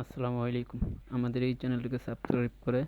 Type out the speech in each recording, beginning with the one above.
আসসালামু আলাইকুম। আমাদের এই চ্যানেলটিকে সাবস্ক্রাইব করে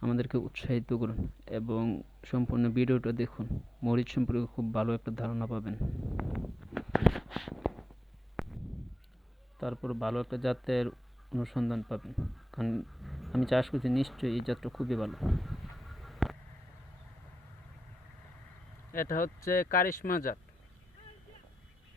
আমাদেরকে উৎসাহিত করুন এবং সম্পূর্ণ ভিডিওটা দেখুন। মরিচ সম্পর্কে খুব ভালো একটা ধারণা পাবেন। তারপর ভালো একটা জাতের অনুসন্ধান পাবেন। কারণ আমি চাষ করছি, নিশ্চয়ই এই জাতটা খুবই ভালো। এটা হচ্ছে কারিশমা জাত।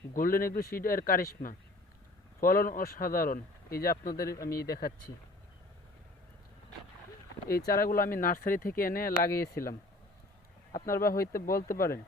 গোল্ডেন এগ্রো সিড এর কারিশমা। ফলন অসাধারণ। এই যে আপনাদের আমি দেখাচ্ছি। এই চারাগুলো আমি নার্সারি থেকে এনে লাগিয়েছিলাম। আপনারা হয়তো বলতে পারেন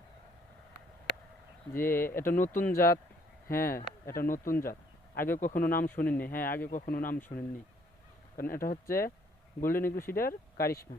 যে এটা নতুন জাত। হ্যাঁ এটা নতুন জাত। আগে কখনো নাম শুনেননি হ্যাঁ আগে কখনো নাম শুনেননি কারণ এটা হচ্ছে গোল্ডেন ইগ্রুসিডের কারিশমা।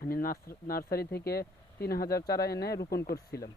আমি নার্স- নার্সারি থেকে তিন হাজার চারা এনে রোপণ করছিলাম।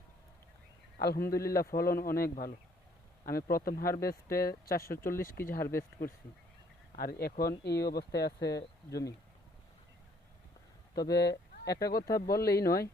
আলহামদুলিল্লাহ ফলন অনেক ভালো। আমি প্রথম হারভেস্টে চারশো চল্লিশ কেজি হারভেস্ট করছি। আর এখন এই অবস্থায় আছে জমি। তবে একটা কথা বললেই নয়,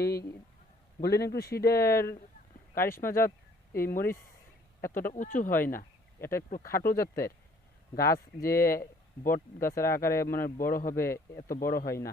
এই গোল্ডেন সিডের কারিশমা জাত এই মরিচ এতটা উঁচু হয় না, এটা একটু খাটো জাতের। গাছ যে বট গাছের আকারে মানে বড় হবে, এত বড় হয় না।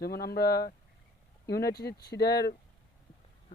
যেমন আমরা ইউনাইটেড সিডের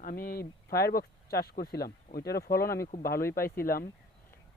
আমি ফায়ারবক্স চাষ করছিলাম। ওইটারও ফলন আমি খুব ভালোই পাইছিলাম।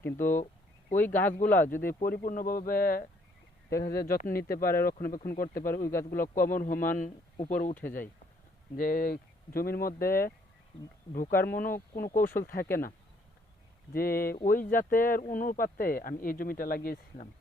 কিন্তু ওই গাছগুলা যদি পরিপূর্ণভাবে দেখা যায় যত্ন নিতে পারে, রক্ষণাবেক্ষণ করতে পারে, ওই গাছগুলো কমন সমান উপরে উঠে যায়। যে জমির মধ্যে ঢোকার মনো কোনো কৌশল থাকে না। যে ওই জাতের অনুপাতে আমি এই জমিটা লাগিয়েছিলাম।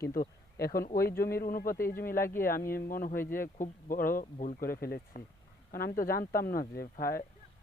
কিন্তু এখন ওই জমির অনুপাতে এই জমি লাগিয়ে আমি মনে হয় যে খুব বড় ভুল করে ফেলেছি। কারণ আমি তো জানতাম না যে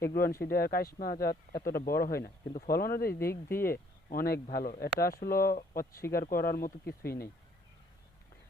এগ্রোয়ান সিডের কাশমা জাত এতটা বড় হয় না। কিন্তু ফলনের দিক দিয়ে অনেক ভালো। এটা আসলে অস্বীকার করার মতো কিছুই নেই।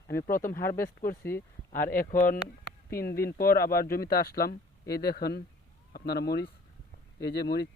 আমি প্রথম হারভেস্ট করছি আর এখন তিন দিন পর আবার জমিতে আসলাম। এই দেখুন আপনারা মরিচ, এই যে মরিচ।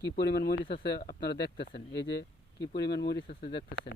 কি পরিমাণ মরিচ আছে আপনারা দেখতেছেন? এই যে কি পরিমাণ মরিচ আছে দেখতেছেন?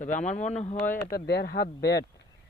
তবে আমার মনে হয় এটা দেড় হাত ব্যাট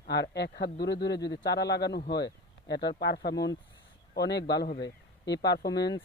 আর এক হাত দূরে দূরে যদি চারা লাগানো হয়, এটার পারফরমেন্স অনেক ভালো হবে। এই পারফরমেন্স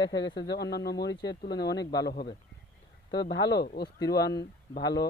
দেখা গেছে যে অন্যান্য মরিচের তুলনায় অনেক ভালো হবে। তবে ভালো অস্থিরওয়ান ভালো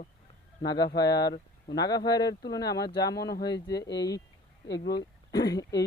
নাগাফায়ার নাগাফায়ারের তুলনায় আমার যা মনে হয় যে এই এগ্রো, এই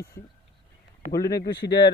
গোল্ডেন এগ্রো সিডের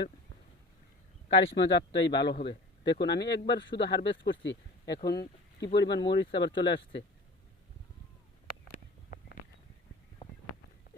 কারিশমা জাতটাই ভালো হবে। দেখুন, আমি একবার শুধু হারভেস্ট করছি, এখন কি পরিমাণ মরিচ আবার চলে আসছে?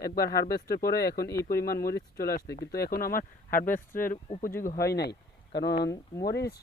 একবার হারভেস্টের পরে এখন এই পরিমাণ মরিচ চলে আসছে। কিন্তু এখন আমার হারভেস্টের উপযোগী হয় নাই। কারণ মরিচ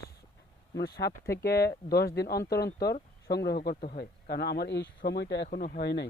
মানে সাত থেকে দশ দিন অন্তর অন্তর সংগ্রহ করতে হয়। কারণ আমার এই সময়টা এখনও হয় নাই।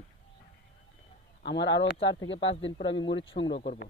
আমার আরও চার থেকে পাঁচ দিন পর আমি মরিচ সংগ্রহ করব।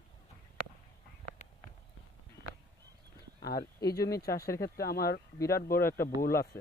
আর এই জমি চাষের ক্ষেত্রে আমার বিরাট বড় একটা ভুল আছে।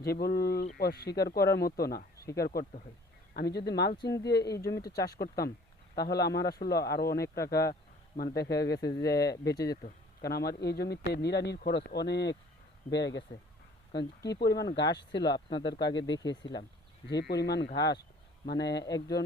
যে ভুল অস্বীকার করার মতো না, স্বীকার করতে হয়। আমি যদি মালচিং দিয়ে এই জমিটা চাষ করতাম তাহলে আমার আসলে আরও অনেক টাকা মানে দেখা গেছে যে বেঁচে যেত। কারণ আমার এই জমিতে নিড়ানির খরচ অনেক বেড়ে গেছে। কারণ কী পরিমাণ ঘাস ছিল আপনাদেরকে আগে দেখিয়েছিলাম। যে পরিমাণ ঘাস মানে একজন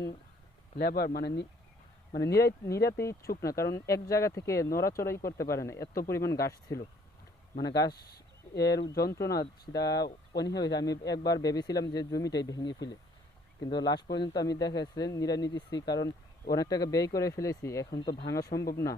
লেবার মানে মানে নিরাই নিরাতে ইচ্ছুক না। কারণ এক জায়গা থেকে নড়াচড়াই করতে পারে না। এত পরিমাণ ঘাস ছিল। মানে ঘাস এর যন্ত্রণা সেটা অনীহা হয়েছে। আমি একবার ভেবেছিলাম যে জমিটাই ভেঙে ফেলে। কিন্তু লাস্ট পর্যন্ত আমি দেখা যাচ্ছে নিড়ানি দিচ্ছি কারণ অনেক টাকা ব্যয় করে ফেলেছি, এখন তো ভাঙা সম্ভব না।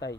তাই।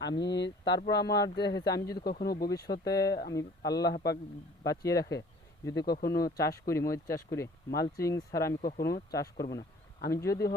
আমি তারপর আমার দেখা যাচ্ছে আমি যদি কখনো ভবিষ্যতে আমি আল্লাহ পাক বাঁচিয়ে রাখে, যদি কখনো চাষ করি, মরিচ চাষ করি, মালচিং ছাড়া আমি কখনো চাষ করব না। আমি যদি হ,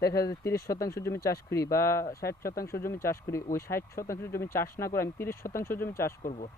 দেখা যাচ্ছে তিরিশ শতাংশ জমি চাষ করি বা ষাট শতাংশ জমি চাষ করি, ওই ষাট শতাংশ জমি চাষ না করে আমি তিরিশ শতাংশ জমি চাষ করব।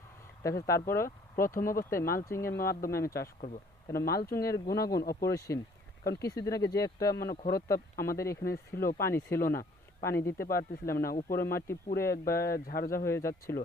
দেখা যাচ্ছে তারপরে প্রথম অবস্থায় মালচিংয়ের মাধ্যমে আমি চাষ করব। কেন মালচিংয়ের গুণাগুণ অপরিসীম। কারণ কিছুদিন আগে যে একটা মানে খরতাপ আমাদের এখানে ছিল, পানি ছিল না। পানি দিতে পারতেছিলাম না। উপরে মাটি পুরে একবার ঝাড়ঝা হয়ে যাচ্ছিল।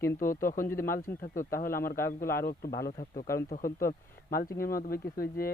কিন্তু তখন যদি মালচিং থাকতো, তাহলে আমার গাছগুলো আরও একটু ভালো থাকতো। কারণ তখন তো মালচিংয়ের মাধ্যমে কিছু যে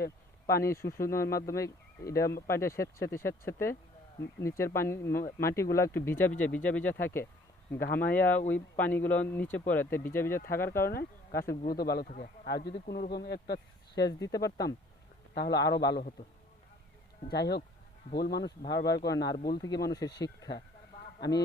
পানি শোষণের মাধ্যমে এটা পানিটা স্যাঁতস্যাঁতে স্যাঁতস্যাঁতে নিচের পানি মাটিগুলো একটু ভিজা ভিজা ভিজা ভিজা থাকে। ঘামাইয়া ওই পানিগুলো নিচে পড়ে, তো ভিজা ভিজা থাকার কারণে গাছের গ্রোথ ভালো থাকে। আর যদি কোনো রকম একটা সেচ দিতে পারতাম, তাহলে আরও ভালো হতো। যাই হোক, ভুল মানুষ বারবার করে না, আর ভুল থেকে মানুষের শিক্ষা। আমি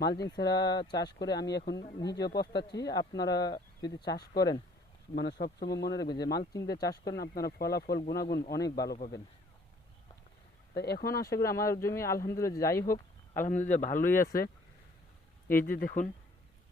মালচিং ছাড়া চাষ করে আমি এখন নিজেও পস্তাচ্ছি। আপনারা যদি চাষ করেন মানে সবসময় মনে রাখবেন যে মালচিং দিয়ে চাষ করেন, আপনারা ফলাফল, গুণাগুণ অনেক ভালো পাবেন। তো এখন আশা করি আমার জমি আলহামদুলিল্লাহ যাই হোক, আলহামদুলিল্লাহ ভালোই আছে। এই যে দেখুন,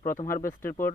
প্রথম হারভেস্টের পর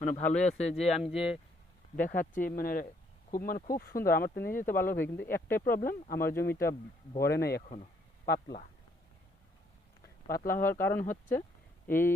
মানে ভালোই আছে যে আমি যে দেখাচ্ছি মানে খুব মানে খুব সুন্দর। আমার তো নিজে তো ভালো লাগে, কিন্তু একটাই প্রবলেম আমার জমিটা ভরে নাই এখনও, পাতলা। পাতলা হওয়ার কারণ হচ্ছে এই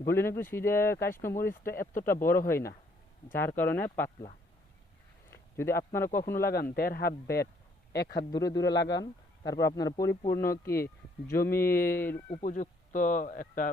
গোল্ডেন এগ্রো সিডের মরিচটা এতটা বড় হয় না, যার কারণে পাতলা। যদি আপনারা কখনো লাগান, দেড় হাত ব্যাট, এক হাত দূরে দূরে লাগান, তারপর আপনারা পরিপূর্ণ কি জমির উপযুক্ত একটা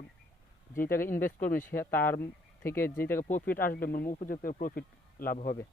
যেই টাকা ইনভেস্ট করবেন সে তার থেকে যেই টাকা প্রফিট আসবে মানে উপযুক্ত প্রফিট লাভ হবে।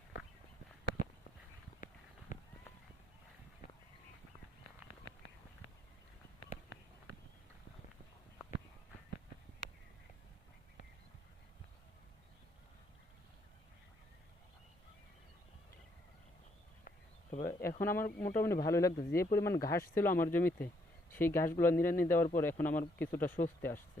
তবে এখন আমার মোটামুটি ভালোই লাগতেছে। যে পরিমাণ ঘাস ছিল আমার জমিতে, সেই ঘাসগুলো নিড়ানি দেওয়ার পর এখন আমার কিছুটা স্বস্তি আসছে।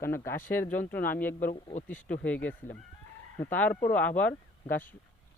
কারণ ঘাসের যন্ত্রণা আমি একবার অতিষ্ঠ হয়ে গেছিলাম। তারপরও আবার ঘাস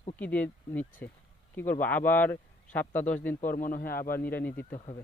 উকি দিয়ে নিচ্ছে। কি করব? আবার সপ্তাহ দশ দিন পর মনে হয় আবার নিড়ানি দিতে হবে।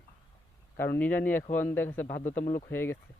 কারণ নিড়ানি এখন দেখা যাচ্ছে বাধ্যতামূলক হয়ে গেছে।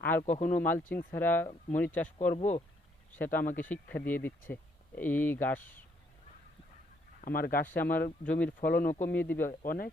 আর কখনো মালচিং ছাড়া মরিচ চাষ করব, সেটা আমাকে শিক্ষা দিয়ে দিচ্ছে। এই ঘাস আমার গাছে আমার জমির ফলনও কমিয়ে দিবে অনেক,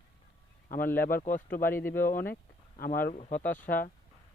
আমার লেবার কষ্ট বাড়িয়ে দিবে অনেক, আমার হতাশা,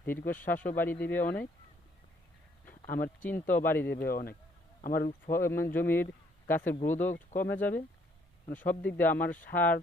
দীর্ঘশ্বাসও বাড়িয়ে দিবে অনেক, আমার চিন্তাও বাড়িয়ে দেবে অনেক। আমার মানে জমির গাছের গ্রোথও কমে যাবে মানে সব দিক দিয়ে আমার সার,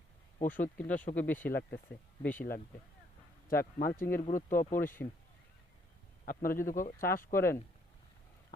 ওষুধ, কীটনাশকও বেশি লাগতেছে, বেশি লাগবে। যাক মালচিংয়ের গুরুত্ব অপরিসীম। আপনারা যদি চাষ করেন,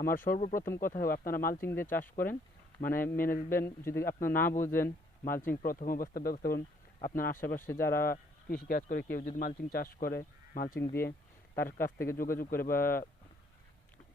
আমার সর্বপ্রথম কথা হবে আপনারা মালচিং দিয়ে চাষ করেন মানে ম্যানেজমেন্ট যদি আপনার না বুঝেন মালচিং প্রথম অবস্থা ব্যবস্থা করুন। আপনার আশেপাশে যারা কৃষিকাজ করে, কেউ যদি মালচিং চাষ করে মালচিং দিয়ে তার কাছ থেকে যোগাযোগ করে বা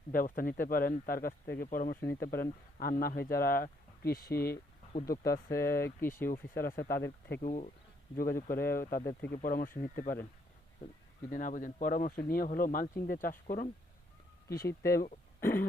ব্যবস্থা নিতে পারেন, তার কাছ থেকে পরামর্শ নিতে পারেন। আর না হয় যারা কৃষি উদ্যোক্তা আছে, কৃষি অফিসার আছে, তাদের থেকেও যোগাযোগ করে তাদের থেকে পরামর্শ নিতে পারেন। যদি না বোঝেন, পরামর্শ নিয়ে হলো মালচিং দিয়ে চাষ করুন। কৃষিতে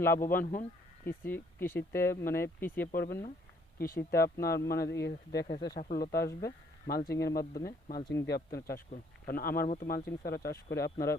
লাভবান হন। কৃষি, কৃষিতে মানে পিছিয়ে পড়বেন না। কৃষিতে আপনার মানে দেখা যাচ্ছে সাফল্যতা আসবে মালচিংয়ের মাধ্যমে। মালচিং দিয়ে আপনারা চাষ করুন। কারণ আমার মতো মালচিং ছাড়া চাষ করে আপনারা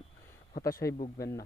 হতাশায় ভুগবেন না।